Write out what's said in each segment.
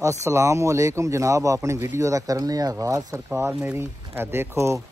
ਅਸਲਾਮ ਵਾਲੇਕੁਮ ਜਨਾਬ, ਆਪਣੀ ਵੀਡੀਓ ਦਾ ਕਰਨ ਲਈ ਆਗਾਜ਼ ਸਰਕਾਰ ਮੇਰੀ। ਇਹ ਦੇਖੋ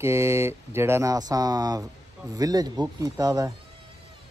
ਕਿ ਜਿਹੜਾ ਨਾ ਅਸਾਂ ਵਿਲੇਜ ਬੁੱਕ ਕੀਤਾ ਵਾ,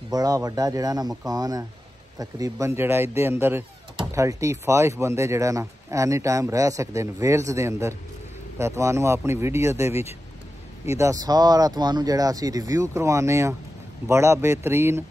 ਬੜਾ ਵੱਡਾ ਜਿਹੜਾ ਨਾ ਮਕਾਨ ਹੈ ਤਕਰੀਬਨ ਜਿਹੜਾ ਇਹਦੇ ਅੰਦਰ 35 ਬੰਦੇ ਜਿਹੜਾ ਨਾ ਐਨੀ ਟਾਈਮ ਰਹਿ ਸਕਦੇ ਨੇ ਵੇਲਸ ਦੇ ਅੰਦਰ। ਤਾਂ ਤੁਹਾਨੂੰ ਆਪਣੀ ਵੀਡੀਓ ਦੇ ਵਿੱਚ ਇਹਦਾ ਸਾਰਾ ਤੁਹਾਨੂੰ ਜਿਹੜਾ ਅਸੀਂ ਰਿਵਿਊ ਕਰਵਾਉਂਦੇ ਆ, ਬੜਾ ਬਿਹਤਰੀਨ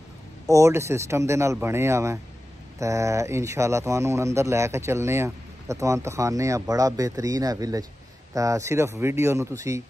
올ਡ ਸਿਸਟਮ ਦੇ ਨਾਲ ਬਣਿਆ ਆ ਵਾ ਤਾਂ ਇਨਸ਼ਾਅੱਲਾ ਤੁਹਾਨੂੰ ਹੁਣ ਅੰਦਰ ਲੈ ਕੇ ਚੱਲਨੇ ਆ ਤਾਂ ਤੁਹਾਨੂੰ ਦਿਖਾਣੇ ਆ, ਬੜਾ ਬਿਹਤਰੀਨ ਹੈ ਵਿਲੇਜ ਤਾਂ ਸਿਰਫ ਵੀਡੀਓ ਨੂੰ ਤੁਸੀਂ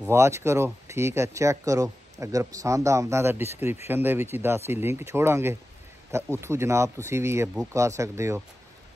ਵਾਚ ਕਰੋ, ਠੀਕ ਹੈ ਚੈੱਕ ਕਰੋ। ਅਗਰ ਪਸੰਦ ਆਉਂਦਾ ਤਾਂ ਡਿਸਕ੍ਰਿਪਸ਼ਨ ਦੇ ਵਿੱਚ ਇਹਦਾ ਅਸੀਂ ਲਿੰਕ ਛੋੜਾਂਗੇ। ਤਾਂ ਉੱਥੋਂ ਜਨਾਬ ਤੁਸੀਂ ਵੀ ਇਹ ਬੁੱਕ ਕਰ ਸਕਦੇ ਹੋ।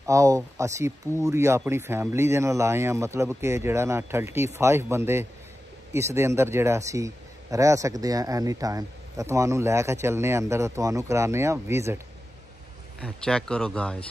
ਆਓ, ਅਸੀਂ ਪੂਰੀ ਆਪਣੀ ਫੈਮਿਲੀ ਦੇ ਨਾਲ ਆਏ ਆ ਮਤਲਬ ਕਿ ਜਿਹੜਾ ਨਾ 35 ਬੰਦੇ ਇਸ ਦੇ ਅੰਦਰ ਜਿਹੜਾ ਅਸੀਂ ਰਹਿ ਸਕਦੇ ਆ ਐਨੀ ਟਾਈਮ ਤਾਂ ਤੁਹਾਨੂੰ ਲੈ ਕੇ ਚੱਲਨੇ ਆ ਅੰਦਰ, ਤਾਂ ਤੁਹਾਨੂੰ ਕਰਾਣੇ ਆ ਵਿਜ਼ਿਟ ਚੈੱਕ ਕਰੋ ਗਾਇਸ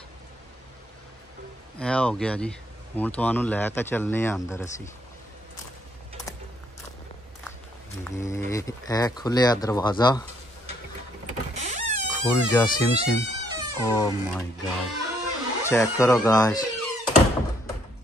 ਇਹ ਹੋ ਗਿਆ ਜੀ। ਹੁਣ ਤੁਹਾਨੂੰ ਲੈ ਕੇ ਚੱਲਨੇ ਆ ਅੰਦਰ ਅਸੀਂ। ਇਹ ਖੁੱਲਿਆ ਦਰਵਾਜ਼ਾ। ਖੁੱਲ ਜਾ ਸਿਮ ਸਿਮ ਓ ਮਾਈ ਗॉड ਚੈੱਕ ਕਰੋ ਗਾਇਸ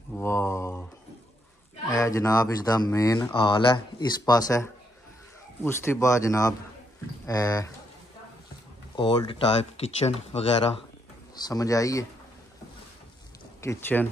ਵਾਹ ਇਹ ਜਨਾਬ ਇਸ ਦਾ ਮੇਨ ਹਾਲ ਹੈ। ਇਸ ਪਾਸੇ। ਉਸ ਤੋਂ ਬਾਅਦ ਜਨਾਬ, ਇਹ اولڈ ٹائپ کچن وغیرہ، سمجھ آئیے؟ کچن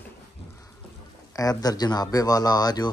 ادھر جنابے والا آ جاؤ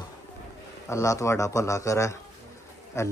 اللہ تا کرا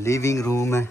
لیونگ روم ہے۔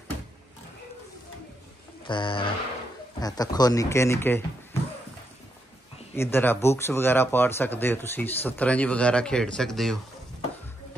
تے تکھو نکے نکے ادھر بوکس وغیرہ پاڑ سکتے ہو تو ستر جی وغیرہ کھیڑ سکتے ہو۔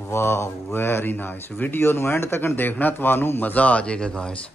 واو ویری نائس ویڈیو نو اینڈ تکن دیکھنا توانو مزہ آجے گا گائز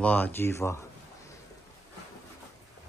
واہ جی واہ۔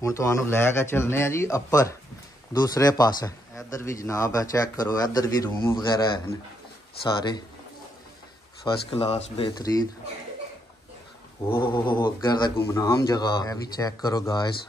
ਹੁਣ ਤੁਹਾਨੂੰ ਲੈ ਕੇ ਚੱਲਨੇ ਆ ਜੀ ਅੱਪਰ ਦੂਸਰੇ ਪਾਸੇ। ਇੱਧਰ ਵੀ ਜਨਾਬ ਹੈ ਚੈੱਕ ਕਰੋ, ਇੱਧਰ ਵੀ ਰੂਮ ਵਗੈਰਾ ਹਨ ਸਾਰੇ। ਫਸਟ ਕਲਾਸ ਬਿਹਤਰੀਨ। ਓਹ ਅੱਗਰ ਦਾ ਗੁਮਨਾਮ ਜਗ੍ਹਾ। ਇਹ ਵੀ ਚੈੱਕ ਕਰੋ ਗਾਇਸ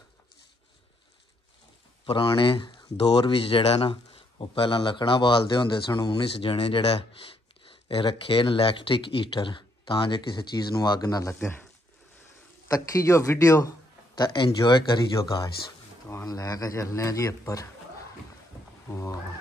ਪੁਰਾਣੇ ਦੌਰ ਵਿੱਚ ਜਿਹੜਾ ਨਾ, ਉਹ ਪਹਿਲਾਂ ਲੱਕੜਾਂ ਬਾਲਦੇ ਹੁੰਦੇ ਸਨ, ਹੁਣ ਇਸ ਜਣੇ ਜਿਹੜਾ, ਇਹ ਰੱਖੇ ਨੇ ਇਲੈਕਟ੍ਰਿਕ ਹੀਟਰ ਤਾਂ ਜੇ ਕਿਸੇ ਚੀਜ਼ ਨੂੰ ਅੱਗ ਨਾ ਲੱਗੇ। ਤੱਕੀ ਜੋ ਵੀਡੀਓ تو انجوائے کری جو گائز تو ہم لے کے چلنے ہیں جی اپر. واہ.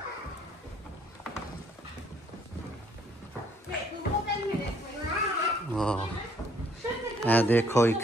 دیکھو ایک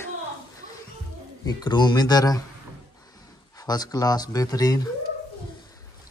ایک روم ادھر ہے. فرس کلاس بہترین.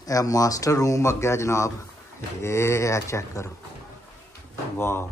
اے ماسٹر روم اگیا جناب. یہ چیک کرو. واہ.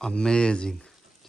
امیزنگ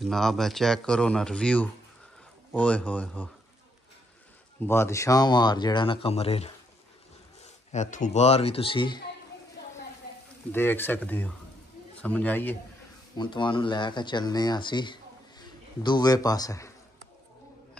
ਜਨਾਬ, ਇਹ ਚੈੱਕ ਕਰੋ ਨਾ ਰਿਵਿਊ ਓਏ ਹੋਏ ਹੋ। ਬਾਦਸ਼ਾਹ ਮਾਰ ਜਿਹੜਾ ਨਾ ਕਮਰੇ ਇੱਥੋਂ ਬਾਹਰ ਵੀ ਤੁਸੀਂ ਦੇਖ ਸਕਦੇ ਹੋ। ਸਮਝ ਆਈਏ ਹੁਣ ਤੁਹਾਨੂੰ ਲੈ ਕੇ ਚੱਲਨੇ ਆ ਅਸੀਂ ਦੂਵੇ ਪਾਸੇ।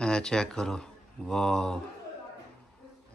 ਇਹ ਚੈੱਕ ਕਰੋ। ਵਾਓ।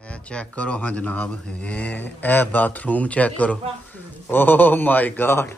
ਇਹ ਚੈੱਕ ਕਰੋ, ਹਾਂ ਜਨਾਬ। ਇਹ ਇਹ ਬਾਥਰੂਮ ਚੈੱਕ ਕਰੋ। ਓ ਮਾਈ ਗਾਡ।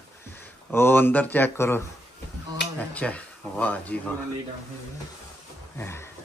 ਉਹ ਅੰਦਰ ਚੈੱਕ ਕਰੋ। ਅੱਛਾ। ਵਾਹ ਜੀ ਵਾਹ।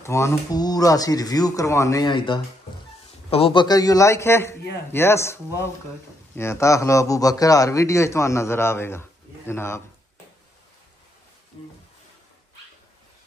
ਤੁਹਾਨੂੰ ਪੂਰਾ ਅਸੀਂ ਰਿਵਿਊ ਕਰਵਾਉਣੇ ਆ ਇਹਦਾ ਅਬੂ ਬਕਰ ਯੂ ਲਾਈਕ ਹੈ ਯੈਸ Wow, good. ਇਹ ਤਾਂ ਖਲੋ ਅਬੂ ਬਕਰ ਹਰ ਵੀਡੀਓ 'ਚ ਤੁਹਾਨੂੰ ਨਜ਼ਰ ਆਵੇਗਾ। ਜਨਾਬ।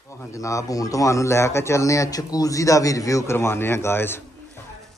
ਉਹ ਹਾਂ ਜਨਾਬ ਹੁਣ ਤੁਹਾਨੂੰ ਲੈ ਕੇ ਚੱਲਨੇ ਆ ਚਕੂਜ਼ੀ ਦਾ ਵੀ ਰਿਵਿਊ ਕਰਵਾਉਣੇ ਆ ਗਾਇਸ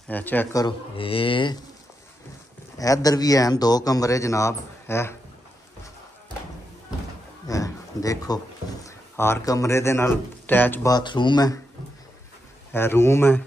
ਇਹ ਚੈੱਕ ਕਰੋ। ਇਹ ਇੱਧਰ ਵੀ ਹਨ ਦੋ ਕਮਰੇ ਜਨਾਬ ਹੈ ਦੇਖੋ ਹਰ ਕਮਰੇ ਦੇ ਨਾਲ ਅਟੈਚ ਬਾਥਰੂਮ ਹੈ। ਇਹ ਰੂਮ ਹੈ।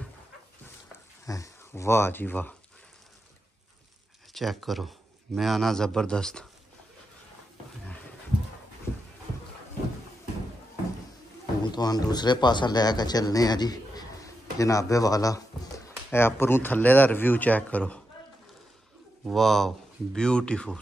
ਵਾਹ ਜੀ ਵਾਹ। ਚੈੱਕ ਕਰੋ, ਮੈਂ ਆਣਾ ਜ਼ਬਰਦਸਤ। ਹੁਣ ਤੁਹਾਨੂੰ ਦੂਸਰੇ ਪਾਸਾ ਲੈ ਕੇ ਚੱਲਨੇ ਆ ਜੀ, ਜਨਾਬੇ ਵਾਲਾ। ਇਹ ਉੱਪਰੋਂ ਥੱਲੇ ਦਾ ਰਿਵਿਊ ਚੈੱਕ ਕਰੋ। ਵਾਓ ਬਿਊਟੀਫੁਲ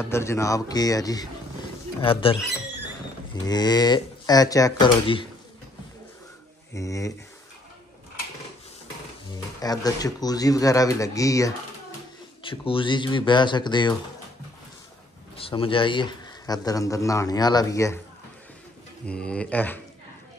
ਇਧਰ ਜਨਾਬ ਕੀ ਹੈ ਜੀ? ਇੱਧਰ। ਇਹ ਇਹ ਚੈੱਕ ਕਰੋ ਜੀ। ਇਹ ਇੱਧਰ ਚਕੂਜ਼ੀ ਵਗੈਰਾ ਵੀ ਲੱਗੀ ਹੈ ਚਕੂਜ਼ੀ 'ਚ ਵੀ ਬਹਿ ਸਕਦੇ ਹੋ। ਸਮਝ ਆਈਏ ਇੱਧਰ ਅੰਦਰ ਨਹਾਣੇ ਵਾਲਾ ਵੀ ਹੈ। ਇਹ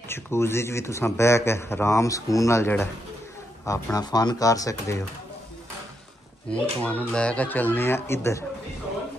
ਚਕੂਜ਼ੀ 'ਚ ਵੀ ਤੁਸੀਂ ਬਹਿ ਕੇ ਆਰਾਮ ਸਕੂਨ ਨਾਲ ਜਿਹੜਾ ਆਪਣਾ ਫਨ ਕਰ ਸਕਦੇ ਹੋ। ਹੁਣ ਤੁਹਾਨੂੰ ਲੈ ਕੇ ਚੱਲਨੇ ਆ ਇੱਧਰ।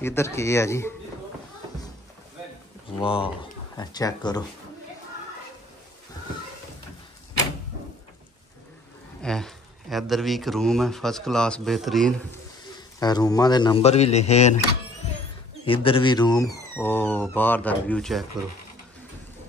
ਇੱਧਰ ਕੀ ਹੈ ਜੀ? ਵਾਹ, ਇਹ ਚੈੱਕ ਕਰੋ। ਇਹ, ਇੱਧਰ ਵੀ ਇੱਕ ਰੂਮ ਹੈ ਫਸਟ ਕਲਾਸ ਬਿਹਤਰੀਨ। ਇਹ ਰੂਮਾਂ ਦੇ ਨੰਬਰ ਵੀ ਲਿਖੇ ਨੇ। ਇੱਧਰ ਵੀ ਰੂਮ ਉਹ ਬਾਹਰ ਦਾ ਵਿਊ ਚੈੱਕ ਕਰੋ।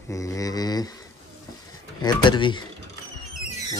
ਇਹ ਇੱਧਰ ਵੀ।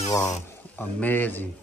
ਵਾਓ ਅਮੇਜ਼ਿੰਗ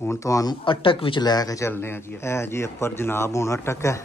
ਹੁਣ ਤੁਹਾਨੂੰ ਅਟਕ ਵਿੱਚ ਲੈ ਕੇ ਚੱਲਦੇ ਆ ਜੀ। ਇਹ ਜੀ ਉੱਪਰ ਜਨਾਬ ਹੁਣ ਅਟਕ ਹੈ।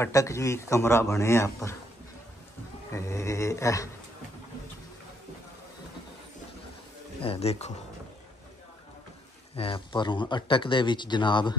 ਅਟਕ 'ਚ ਵੀ ਇੱਕ ਕਮਰਾ ਬਣਿਆ ਉੱਪਰ। ਇਹ ਇਹ ਇਹ ਦੇਖੋ। ਇਹ ਹੁਣ ਅਟਕ ਦੇ ਵਿੱਚ ਜਨਾਬ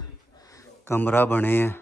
ਕਮਰਾ ਬਣੇ ਹੈ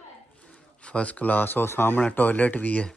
ਫਸਟ ਕਲਾਸ ਉਹ ਸਾਹਮਣੇ ਟਾਇਲਟ ਵੀ ਹੈ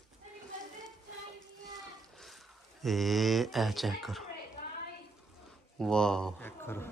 ਇਹ ਇਹ ਚੈੱਕ ਕਰੋ। ਵਾਓ। ਚੈੱਕ ਕਰੋ।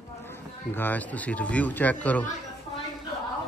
ਗਾਇਸ ਤੁਸੀਂ ਰਿਵਿਊ ਚੈੱਕ ਕਰੋ।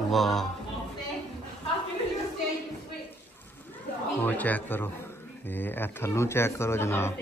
ਵਾਓ। ਉਹ ਚੈੱਕ ਕਰੋ। ਇਹ ਇਹ ਥੱਲੋਂ ਚੈੱਕ ਕਰੋ ਜਨਾਬ।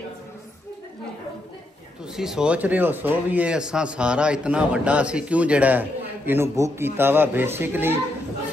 ਤੁਸੀਂ ਸੋਚ ਰਹੇ ਹੋ, ਸੋ ਵੀ ਇਹ ਅਸਾਂ ਸਾਰਾ ਇਤਨਾ ਵੱਡਾ ਅਸੀਂ ਕਿਉਂ ਜਿਹੜਾ ਇਹਨੂੰ ਬੁੱਕ ਕੀਤਾ ਵਾ? ਬੇਸਿਕਲੀ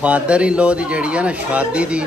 ਫਾਦਰ ਇਨ ਲੋ ਦੀ ਜਿਹੜੀ ਹੈ ਨਾ, ਸ਼ਾਦੀ ਦੀ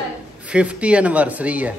50 ਐਨਵਰਸਰੀ ਹੈ।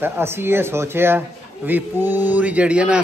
ਤਾਂ ਅਸੀਂ ਇਹ ਸੋਚਿਆ ਵੀ ਪੂਰੀ ਜਿਹੜੀ ਹੈ ਨਾ,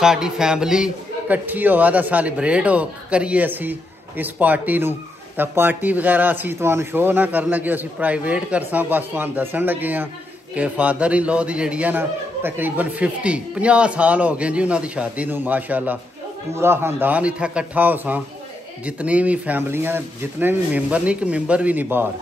ਸਾਡੀ ਫੈਮਿਲੀ ਇਕੱਠੀ ਹੋਵਾ ਦਾ ਸੈਲੀਬ੍ਰੇਟ ਹੋ ਕਰੀਏ ਅਸੀਂ ਇਸ ਪਾਰਟੀ ਨੂੰ। ਤਾਂ ਪਾਰਟੀ ਵਗੈਰਾ ਅਸੀਂ ਤੁਹਾਨੂੰ ਸ਼ੋਅ ਨਾ ਕਰਨ ਲੱਗੇ, ਅਸੀਂ ਪ੍ਰਾਈਵੇਟ ਕਰਸਾਂ ਬਸ ਤੁਹਾਨੂੰ ਦੱਸਣ ਲੱਗੇ ਆ ਕਿ ਫਾਦਰ ਇਨ ਲੋ ਦੀ ਜਿਹੜੀ ਆ ਨਾ ਤਕਰੀਬਨ 50 50 ਸਾਲ ਹੋ ਗਏ ਜੀ ਉਹਨਾਂ ਦੀ ਸ਼ਾਦੀ ਨੂੰ, ਮਾਸ਼ਾਅੱਲਾ। ਪੂਰਾ ਖਾਨਦਾਨ ਇੱਥੇ ਇਕੱਠਾ ਹੋਸਾਂ ਸਾਂ। ਵੀ ਫੈਮਲੀਆਂ ਜਿਤਨੇ ਵੀ ਮੈਂਬਰ ਨਹੀਂ ਕਿ ਮੈਂਬਰ ਵੀ ਨਹੀਂ ਬਾਹਰ।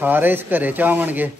ਸਾਰੇ ਇਸ ਘਰੇ ਚ ਆਵਣਗੇ।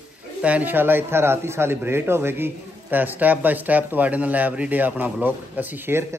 ਤਾਂ ਇਨਸ਼ਾਅੱਲਾ ਇੱਥੇ ਰਾਤੀ ਸੈਲੀਬ੍ਰੇਟ ਹੋਵੇਗੀ। ਤਾਂ ਸਟੈਪ ਬਾਈ ਸਟੈਪ ਤੁਹਾਡੇ ਨਾਲ ਐਵਰੀ ਡੇ ਆਪਣਾ ਵਲੌਗ ਅਸੀਂ ਸ਼ੇਅਰ